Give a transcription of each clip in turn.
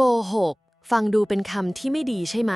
โกหก ฟังดูเป็นคำที่ไม่ดีใช่ไหม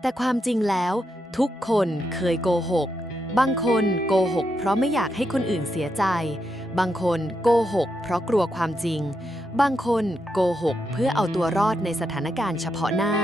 แต่ความจริงแล้วทุกคนเคยโกหก บางคนโกหก เพราะไม่อยากให้คนอื่นเสียใจ บางคนโกหก เพราะกลัวความจริง บางคนโกหก เพื่อเอาตัวรอดในสถานการณ์เฉพาะหน้า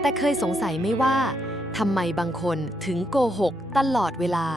แต่เคยสงสัยไหมว่าทำไมบางคนถึงโกหกตลอดเวลา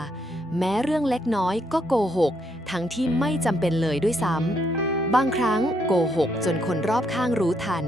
แม้เรื่องเล็กน้อยก็โกหก ทั้งที่ไม่จำเป็นเลยด้วยซ้ำบางครั้งโกหกจนคนรอบข้างรู้ทัน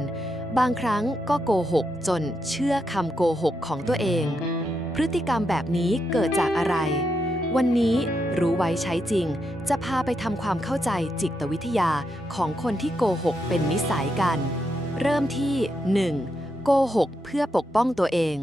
บางครั้งก็โกหกจนเชื่อคำโกหกของตัวเอง พฤติกรรมแบบนี้เกิดจากอะไร วันนี้รู้ไว้ใช้จริง จะพาไปทำความเข้าใจจิตวิทยาของคนที่โกหกเป็นนิสัยกัน เริ่มที่ 1. โกหกเพื่อปกป้องตัวเอง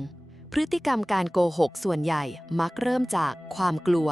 พฤติกรรมการโกหกส่วนใหญ่มักเริ่มจากความกลัว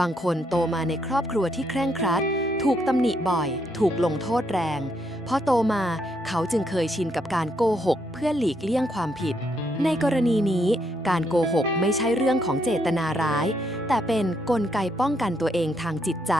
บางคนโตมาในครอบครัวที่เคร่งครัด ถูกตำหนิบ่อย ถูกลงโทษแรงพอโตมาเขาจึงเคยชินกับการโกหก เพื่อหลีกเลี่ยงความผิด ในกรณีนี้การโกหกไม่ใช่เรื่องของเจตนาร้าย แต่เป็นนกลไกป้องกันตัวเองทางจิตใจ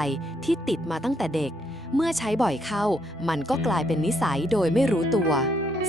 ที่ติดมาตั้งแต่เด็ก เมื่อใช้บ่อยเข้า มันก็กลายเป็นนิสัยโดยไม่รู้ตัว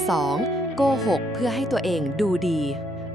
2. โกหกเพื่อให้ตัวเองดูดี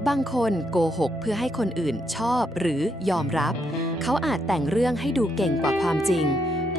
บางคนโกหกเพื่อให้คนอื่นชอบหรือยอมรับ เขาอาจแต่งเรื่องให้ดูเก่งกว่าความจริง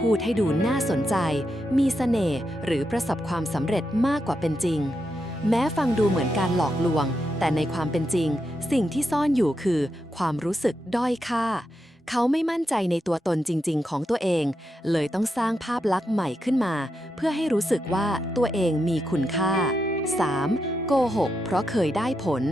พูดให้ดูน่าสนใจ มีเสน่ห์หรือประสบความสำเร็จมากกว่าเป็นจริง แม้ฟังดูเหมือนการหลอกลวง แต่ในความเป็นจริง สิ่งที่ซ่อนอยู่คือ ความรู้สึกด้อยค่า เขาไม่มั่นใจในตัวตนจริง ๆ ของตัวเอง เลยต้องสร้างภาพลักษณ์ใหม่ขึ้นมา เพื่อให้รู้สึกว่าตัวเองมีคุณค่า 3. โกหกเพราะเคยได้ผล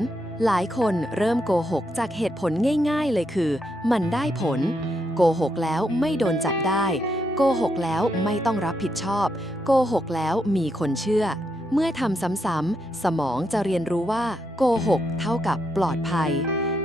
หลายคนเริ่มโกหกจากเหตุผลง่ายๆเลยคือ มันได้ผล โกหกแล้วไม่โดนจับได้ โกหกแล้วไม่ต้องรับผิดชอบ โกหกแล้วมีคนเชื่อ เมื่อทำซ้ำๆ สมองจะเรียนรู้ว่า โกหกเท่ากับปลอดภัย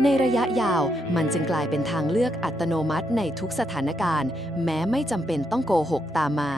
ในระยะยาวมันจึงกลายเป็นทางเลือกอัตโนมัติในทุกสถานการณ์ แม้ไม่จำเป็นต้องโกหกตามมา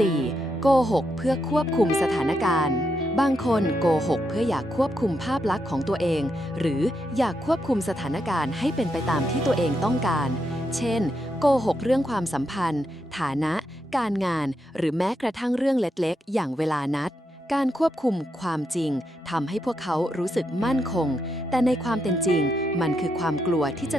4. โกหกเพื่อควบคุมสถานการณ์บางคนโกหกเพื่ออยากควบคุมภาพลักษณ์ของตัวเอง หรืออยากควบคุมสถานการณ์ให้เป็นไปตามที่ตัวเองต้องการ เช่น โกหกเรื่องความสัมพันธ์ ฐานะ การงาน หรือแม้กระทั่งเรื่องเล็กๆ อย่างเวลานัด การควบคุมความจริงทำให้พวกเขารู้สึกมั่นคง แต่ในความเป็นจริง มันคือความกลัวที่จะ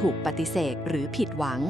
ถูกปฏิเสธหรือผิดหวัง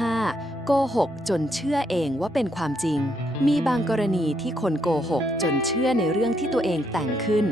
5. โกหกจนเชื่อเองว่าเป็นความจริง มีบางกรณีที่คนโกหกจนเชื่อในเรื่องที่ตัวเองแต่งขึ้น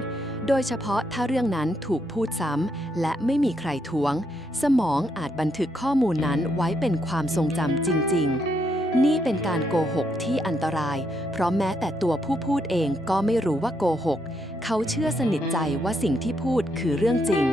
โดยเฉพาะถ้าเรื่องนั้นถูกพูดซ้ำและไม่มีใครทวง สมองอาจบันทึกข้อมูลนั้นไว้เป็นความทรงจำจริง ๆ นี่เป็นการโกหกที่อันตราย เพราะแม้แต่ตัวผู้พูดเองก็ไม่รู้ว่าโกหก เขาเชื่อสนิทใจว่าสิ่งที่พูดคือเรื่องจริง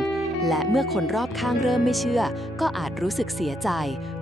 และเมื่อคนรอบข้างเริ่มไม่เชื่อ ก็อาจรู้สึกเสียใจ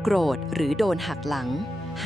โกรธหรือโดนหักหลัง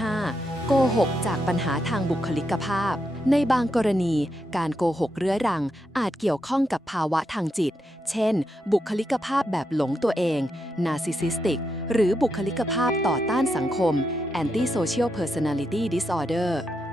5. โกหกจากปัญหาทางบุคลิกภาพ ในบางกรณี การโกหกเรื้อรัง อาจเกี่ยวข้องกับภาวะทางจิต เช่น บุคลิกภาพแบบหลงตัวเอง narcissistic หรือบุคลิกภาพต่อต้านสังคม antisocial personality disorder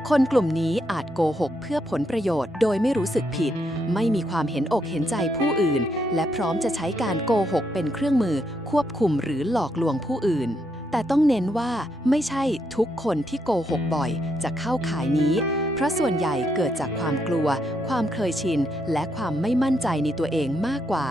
คนกลุ่มนี้อาจโกหกเพื่อผลประโยชน์โดยไม่รู้สึกผิด ไม่มีความเห็นอกเห็นใจผู้อื่น และพร้อมจะใช้การโกหกเป็นเครื่องมือควบคุมหรือหลอกลวงผู้อื่น แต่ต้องเน้นว่าไม่ใช่ทุกคนที่โกหกบ่อยจะเข้าข่ายนี้ เพราะส่วนใหญ่เกิดจากความกลัว ความเคยชิน และความไม่มั่นใจในตัวเองมากกว่า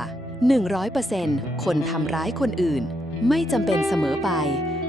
100%คนทำร้ายคนอื่น ไม่จำเป็นเสมอไป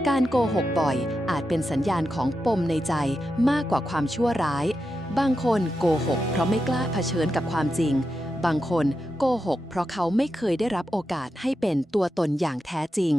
การโกหกบ่อย อาจเป็นสัญญาณของปมในใจมากกว่าความชั่วร้าย บางคนโกหก เพราะไม่กล้าเผชิญกับความจริง บางคนโกหก เพราะเขาไม่เคยได้รับโอกาสให้เป็นตัวตนอย่างแท้จริง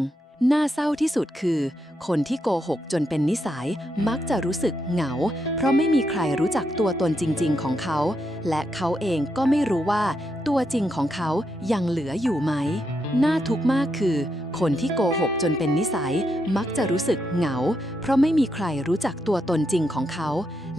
น่าเศร้าที่สุดคือ คนที่โกหกจนเป็นนิสัยมักจะรู้สึกเหงา เพราะไม่มีใครรู้จักตัวตนจริง ๆ ของเขา และเขาเองก็ไม่รู้ว่าตัวจริงของเขายังเหลืออยู่ไหม น่าทุกข์มากคือ คนที่โกหกจนเป็นนิสัย มักจะรู้สึกเหงา เพราะไม่มีใครรู้จักตัวตนจริงของเขา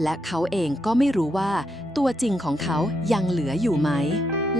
และเขาเองก็ไม่รู้ว่า ตัวจริงของเขายังเหลืออยู่ไหม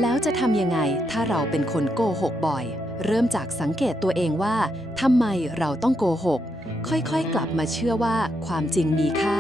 แล้วจะทำยังไงถ้าเราเป็นคนโกหกบ่อย เริ่มจากสังเกตตัวเองว่าทำไมเราต้องโกหก ค่อยๆ กลับมาเชื่อว่าความจริงมีค่า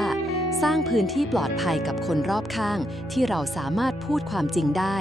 สร้างพื้นที่ปลอดภัยกับคนรอบข้าง ที่เราสามารถพูดความจริงได้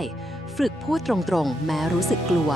ฝึกพูดตรงๆ แม้รู้สึกกลัว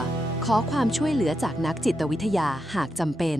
ขอความช่วยเหลือจากนักจิตวิทยาหากจำเป็น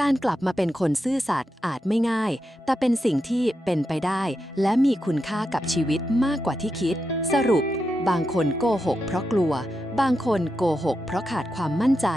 การกลับมาเป็นคนซื่อสัตย์อาจไม่ง่าย แต่เป็นสิ่งที่เป็นไปได้ และมีคุณค่ากับชีวิตมากกว่าที่คิด สรุป บางคนโกหกเพราะกลัว บางคนโกหกเพราะขาดความมั่นใจ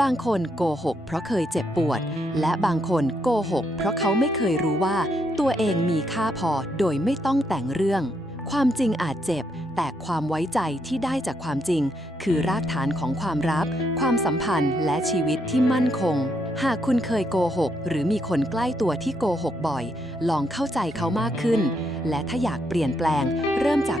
บางคนโกหกเพราะเคยเจ็บปวด และบางคนโกหกเพราะเขาไม่เคยรู้ว่า ตัวเองมีค่าพอโดยไม่ต้องแต่งเรื่อง ความจริงอาจเจ็บ แต่ความไว้ใจที่ได้จากความจริง คือรากฐานของความรัก ความสัมพันธ์และชีวิตที่มั่นคง หากคุณเคยโกหก หรือมีคนใกล้ตัวที่โกหกบ่อย ลองเข้าใจเขามากขึ้น และถ้าอยากเปลี่ยนแปลง เริ่มจาก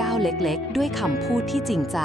ก้าวเล็กๆ ด้วยคำพูดที่จริงใจ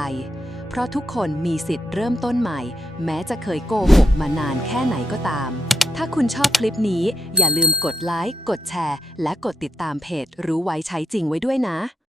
เพราะทุกคนมีสิทธิ์เริ่มต้นใหม่ แม้จะเคยโกหกมานานแค่ไหนก็ตาม ถ้าคุณชอบคลิปนี้ อย่าลืมกดไลค์กดแชร์ และกดติดตามเพจ รู้ไว้ใช้จริงไว้ด้วยนะ